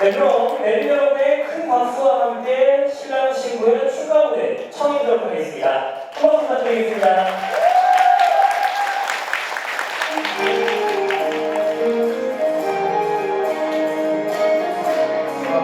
네, 그럼 여러분의 큰 박수와 함께 신랑 신부의 축가 무대 청해드리도록 하겠습니다. 한번 부탁드리겠습니다.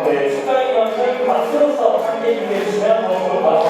네, 축가인 만큼 박수로서 함께 준비해 주시면 더 좋을 것 같습니다.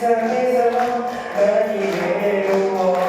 세상에서 난 이래로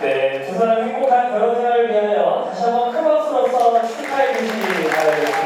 네, 두 사람 행복한 결혼 생활을 위하여 다시 한번 큰 박수로서 축하해 주시기 바랍니다.